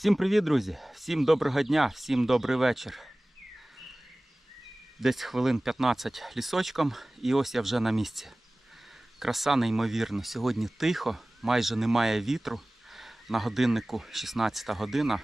Всім привіт, друзі! Всім доброго дня, всім добрий вечір. Десь хвилин 15 лісочком і ось я вже на місці. Краса неймовірна. Сьогодні тихо, майже немає вітру. На годиннику 16 година.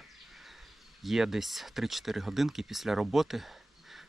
Є десь 3-4 годинки після роботи.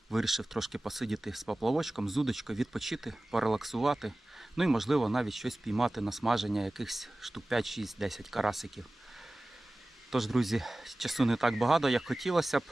Вирішив трошки посидіти з поплавочком, з удочкою, відпочити, порелаксувати. Ну і можливо навіть щось піймати на смаження якихось штук 5, 6, 10 карасиків. Тож, друзі, часу не так багато, як хотілося б.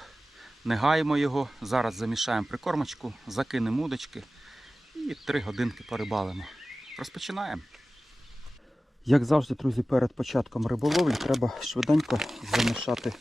Не гаємо його. Зараз замішаємо прикормочку, закинемо удочки і три годинки порибалимо. Розпочинаємо. Як завжди, друзі, перед початком риболовлі треба швиденько замішати,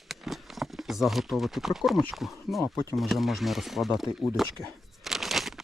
заготовити прикормочку, ну а потім вже можна розкладати удочки.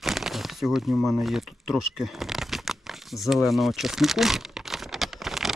Так, сьогодні в мене є тут трошки зеленого часнику.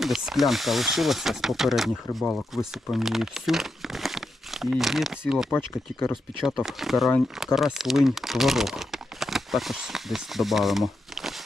Десь склянка лишилася з попередніх рибалок, висипаємо її всю. І є ціла пачка, тільки розпечатав карась линь творог. Також десь додамо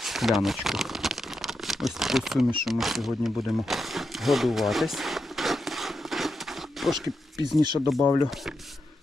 скляночку. Ось таку сумішу ми сьогодні будемо годуватись. Трошки пізніше додавлю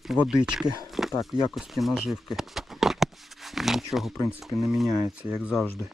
водички. Так, в якості наживки. Нічого в принципі не міняється, як завжди.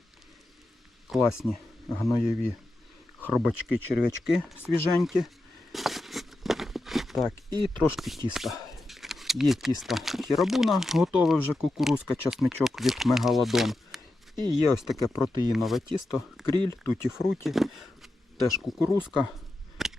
Класні гноєві хробачки, черв'ячки свіженькі. Так, і трошки тіста. Є тісто хірабуна, готове вже кукурузка, часничок від мегалодон. І є ось таке протеїнове тісто, кріль, туті-фруті, теж кукурузка.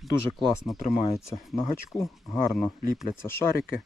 Дуже класно тримається на гачку, гарно ліпляться шарики,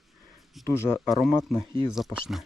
дуже ароматне і запашне.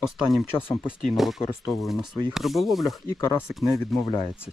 Останнім часом постійно використовую на своїх риболовлях і карасик не відмовляється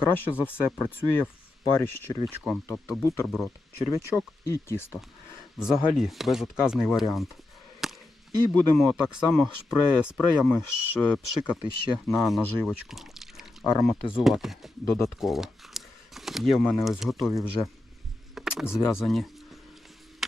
краще за все працює в парі з черв'ячком, тобто бутерброд, черв'ячок і тісто. Взагалі безотказний варіант. І будемо так само спреями пшикати ще на наживочку, ароматизувати додатково. Є в мене ось готові вже зв'язані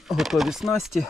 готові снасті.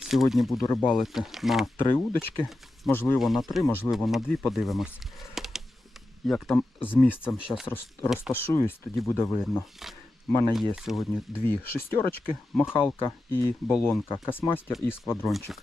Сьогодні буду рибалити на три удочки, можливо на три, можливо на дві, подивимось як там з місцем зараз розташуюсь, тоді буде видно. У мене є сьогодні дві шестерочки, махалка і балонка, касмастер і сквадрончик.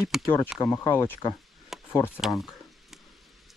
І п'ятерочка, махалочка, форс ранг.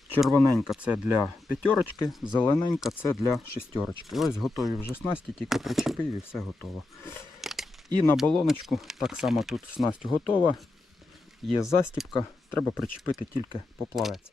Червоненька це для п'ятерочки, зелененька це для шестерочки. Ось готові вже снасті, тільки причепив і все готово. І на балоночку так само тут снасть готова. Є застіпка, треба причепити тільки поплавець.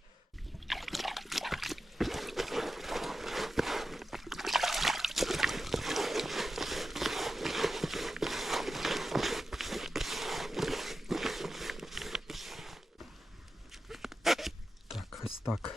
Так, ось так.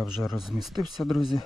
Я вже розмістився, друзі.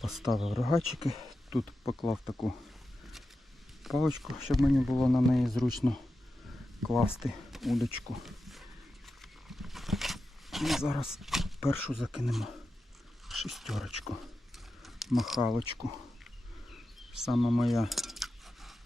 Поставив рогачики. Тут поклав таку паличку, щоб мені було на неї зручно класти удочку. І зараз першу закинемо шестерочку, махалочку. Саме моя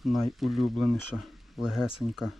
найулюбленіша легесенька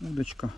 удочка.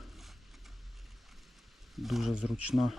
Дуже зручна.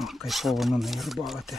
О, кайфово на неї рибалити.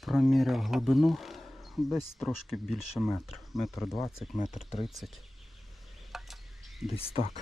Проміряв глибину десь трошки більше метр. Метр двадцять, метр тридцять. Десь так.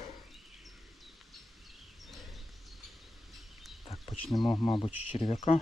Так, почнемо, мабуть, з черв'яка.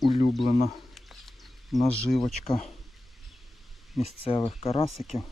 Улюблена наживочка місцевих карасиків.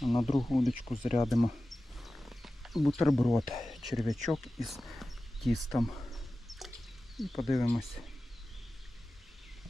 А на другу удочку зарядимо бутерброд, черв'ячок із тістом. І подивимось,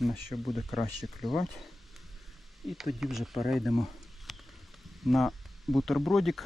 на що буде краще клювати. І тоді вже перейдемо на бутербродик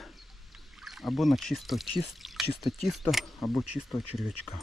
або на чисто, чис- чисто тісто, або чистого черв'ячка.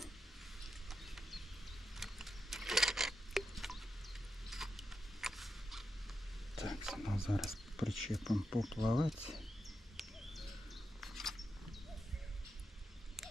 Так, ну, зараз причепимо поплавець.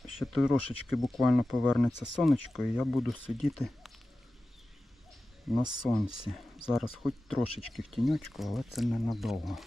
Ще трошечки буквально повернеться сонечко і я буду сидіти на сонці. Зараз хоч трошечки в тіньочку, але це ненадовго.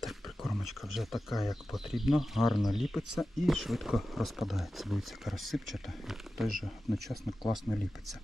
Так, прикольно. Кормочка вже така, як потрібно, гарно ліпиться і швидко розпадається. Дивіться, яка розсипчата той же одночасно класно ліпиться.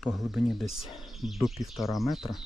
По глибині десь до півтора метра.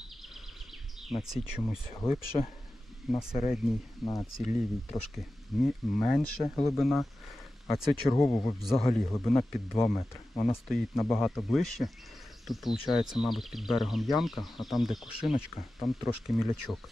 На цій чомусь глибше, на середній, на цій лівій трошки менше глибина. А це чергово взагалі глибина під 2 метри. Вона стоїть набагато ближче. Тут виходить, мабуть, під берегом ямка, а там, де кушиночка, там трошки мілячок.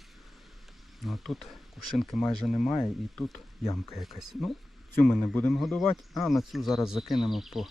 Ну, а тут кувшинки майже немає і тут ямка якась. Ну, цю ми не будемо годувати, а на цю зараз закинемо по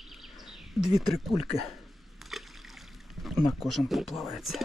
2-3 кульки. На кожен поплавець.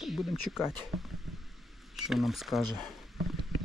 Так будемо чекати, що нам скаже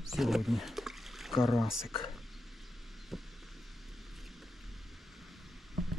сьогодні карасик.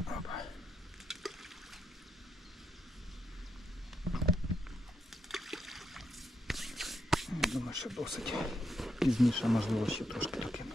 Опа. Я Думаю, що досить. Пізніше, можливо, ще трошки докину.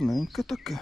Гарненьке таке.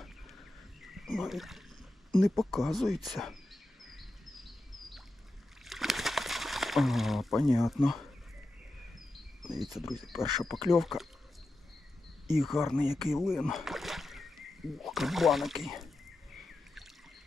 Навіть не показується. А, понятно. Дивіться, друзі, перша покльовка. І гарний який лин. Ух, кабан який.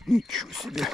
Нічого собі.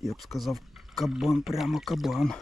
Я б сказав, кабан прямо кабан.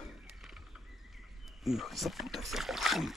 Їх запутався в.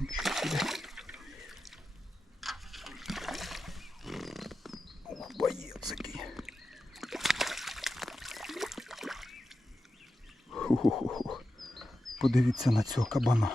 Нічого собі. Ух, боєць який. Ху-ху-ху. Подивіться на цього кабана.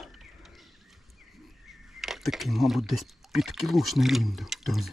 Такий, мабуть, десь під кілушний рівень, друзі.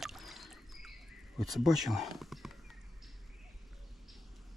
Ви це бачили?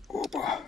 Опа.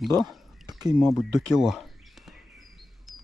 Да? Такий, мабуть, до кіла.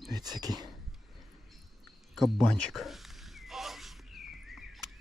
Дивіться, який кабанчик.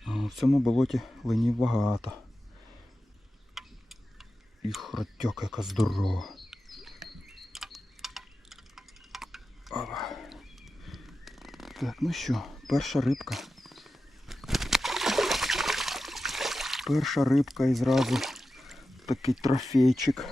А в цьому болоті линів багато. І хротяка яка здорова. Так, ну що, перша рибка. Перша рибка і зразу такий трофейчик.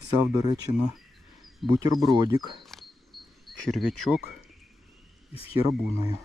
Взяв, до речі, на бутербродик, черв'ячок із хірабуною.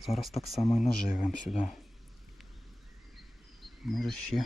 Зараз так само і наживемо сюди. Може ще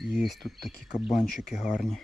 є тут такі кабанчики гарні.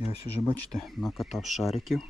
Я ось уже, бачите, накатав шариків.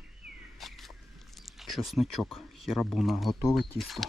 Чесничок хірабуна, готове тісто.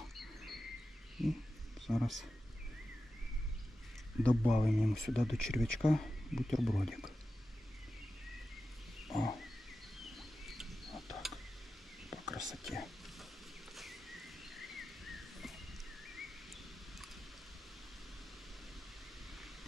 І зараз додаємо йому сюди до черв'ячка бутербродик. О, отак, по красоті.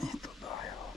І туди його.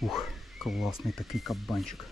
Ух, класний такий кабанчик.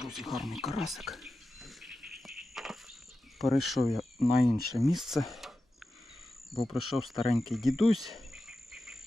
Друзі, гарний карасик. Перейшов я на інше місце. Бо прийшов старенький дідусь.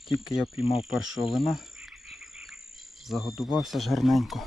Тільки я піймав першого лина, загодувався ж гарненько.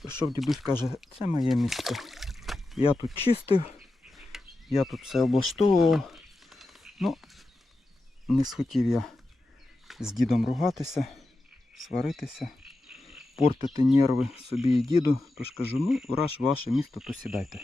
Прийшов дідусь каже, це моє місце. Я тут чистив, я тут все облаштовував. Ну, не схотів я з дідом ругатися, сваритися, портити нерви собі і діду. Тож кажу, ну, раз ваше місто, то сідайте.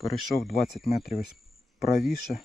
Перейшов 20 метрів ось правіше.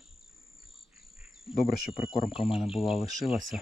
Добре, що прикормка в мене була, лишилася.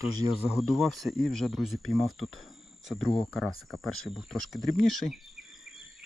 Тож я загодувався і вже, друзі, піймав тут це другого карасика. Перший був трошки дрібніший,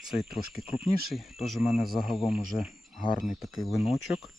цей трошки крупніший. Тож у мене загалом вже гарний такий линочок.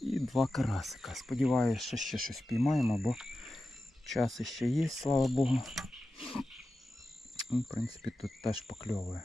І два карасика. Сподіваюся, що ще щось піймаємо, бо час іще є, слава Богу. І, в принципі, тут теж покльовує.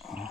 О.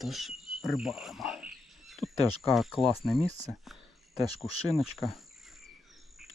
Тож рибалимо. Тут теж класне місце, теж кушиночка.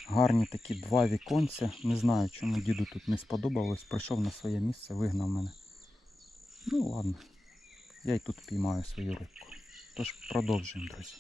Гарні такі два віконця. Не знаю, чому діду тут не сподобалось. Прийшов на своє місце, вигнав мене. Ну ладно. Я й тут піймаю свою рибку. Тож продовжуємо, друзі.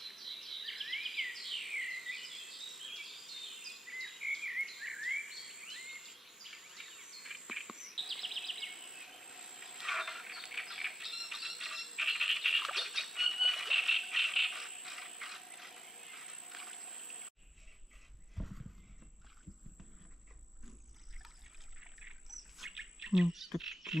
Ну, такий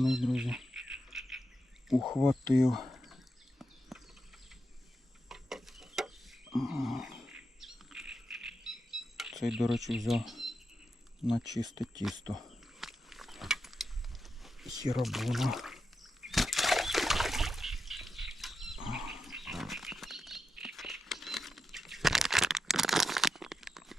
непоганий, друзі. Ухватив. Цей, до речі, взяв на чисте тісто. Хірабуна.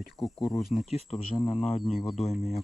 Полюбляють кукурузне тісто вже не на одній водоймі. Я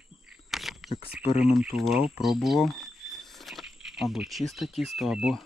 експериментував, пробував. Або чисте тісто, або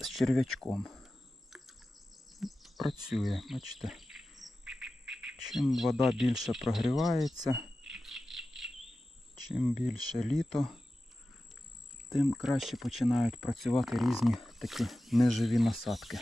з черв'ячком. Працює, бачите. Чим вода більше прогрівається, чим більше літо, тим краще починають працювати різні такі неживі насадки.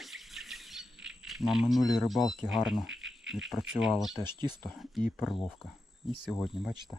На минулій рибалці гарно відпрацювало теж тісто і перловка. І сьогодні, бачите?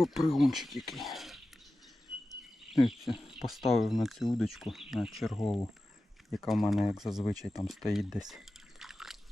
Попригунчик який. Дивіться, Поставив на цю удочку на чергову, яка в мене, як зазвичай, там стоїть десь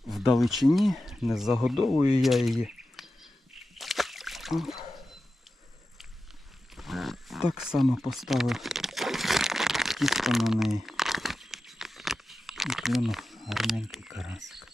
в далечині. Не загодовую я її. Так само поставив тісто на неї. І клюнув гарненький карасик.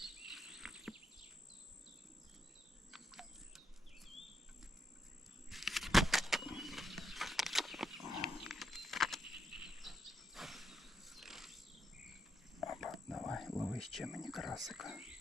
Ще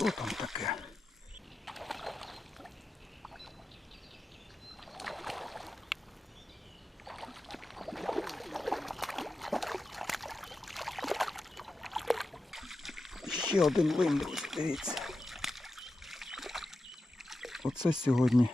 Що там таке? Ще один лим, дивіться. Оце сьогодні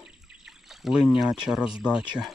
линяча роздача.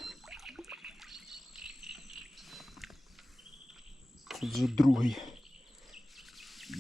Це вже другий.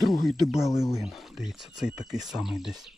Другий дебелий лин. Дивіться, цей такий самий десь.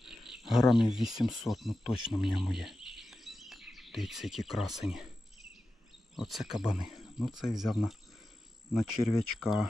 Грамів 800, ну точно в ньому є. Дивіться, які красені. Оце кабани. Ну цей взяв на, на черв'ячка.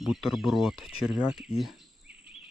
Бутерброд, черв'як і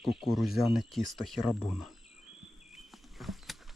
кукурузяне тісто хірабуна.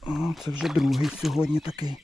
О, це вже другий сьогодні такий.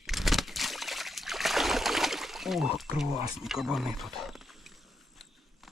Ох, класні кабани тут.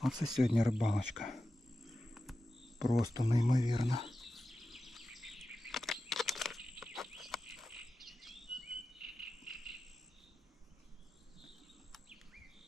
Оце сьогодні рибалочка. Просто неймовірно.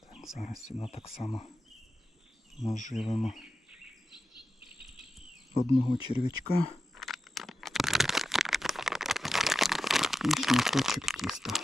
Так, зараз сюди так само наживемо одного черв'ячка і шматочок тіста.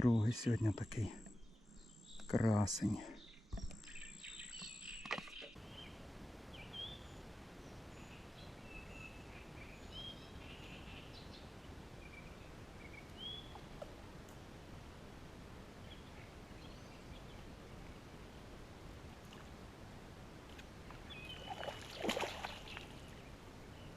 Другий сьогодні такий красень.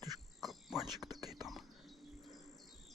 Ти ж кабанчик такий там.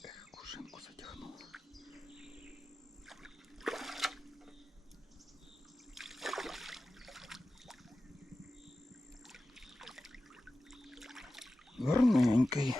Ех, кушинку затягнув. Гарненький.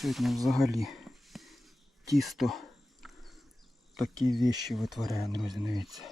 Сьогодні взагалі тісто такі вещі витворяє, друзі, дивіться.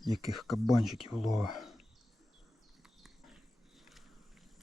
Яких кабанчиків лова.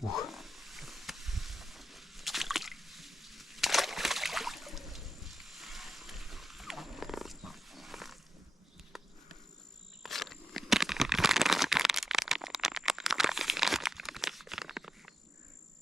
Ух.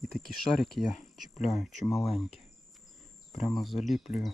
І такі шарики я чіпляю чи маленькі. Прямо заліплюю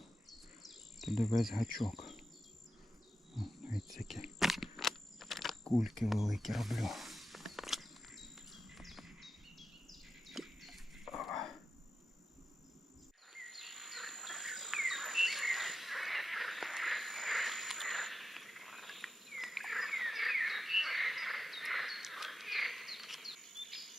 туди весь гачок. Ось такі кульки великі роблю.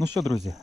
Ну що, друзі,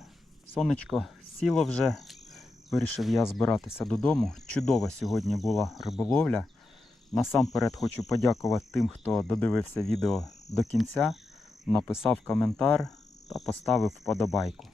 сонечко сіло вже. Вирішив я збиратися додому. Чудова сьогодні була риболовля. Насамперед хочу подякувати тим, хто додивився відео до кінця, написав коментар та поставив вподобайку.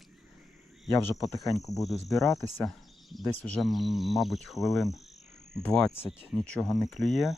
Я вже потихеньку буду збиратися. Десь вже, мабуть, хвилин 20 нічого не клює.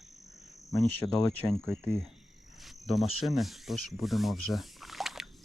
Мені ще далеченько йти до машини, тож будемо вже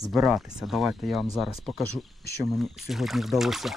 збиратися. Давайте я вам зараз покажу, що мені сьогодні вдалося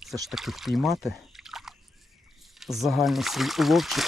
все ж таки впіймати. Загальний свій уловчик.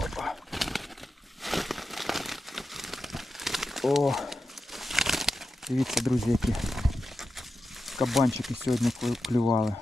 Опа. О! Дивіться, друзі, які кабанчики сьогодні клювали.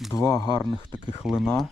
Два гарних таких лина.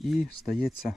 І стається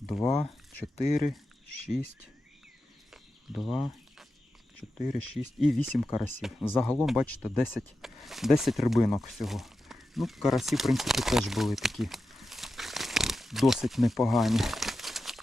2, 4, 6, 2, 4, 6 і 8 карасів. Загалом, бачите, 10, 10 рибинок всього. Ну, карасі, в принципі, теж були такі досить непогані.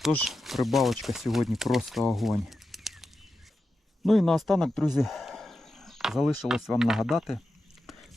Тож рибалочка сьогодні просто огонь. Ну і наостанок, друзі, залишилось вам нагадати,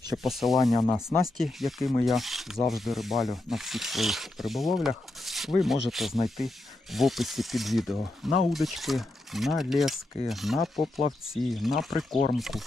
що посилання на снасті, якими я завжди рибалю на всіх своїх риболовлях, ви можете знайти в описі під відео. На удочки, на лески, на поплавці, на прикормку,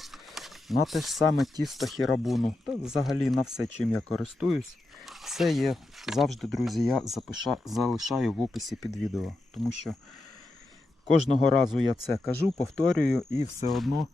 на те ж саме тісто хірабуну та взагалі на все, чим я користуюсь. Все є завжди, друзі, я запиша, залишаю в описі під відео. Тому що кожного разу я це кажу, повторюю, і все одно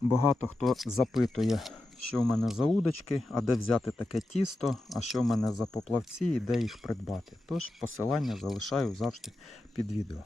багато хто запитує, що в мене за удочки, а де взяти таке тісто, а що в мене за поплавці і де їх придбати. Тож посилання залишаю завжди під відео.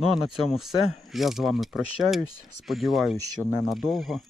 Ну а на цьому все. Я з вами прощаюсь. Сподіваюсь, що ненадовго.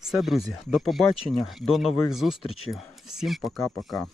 Все, друзі, до побачення, до нових зустрічей. Всім пока-пока.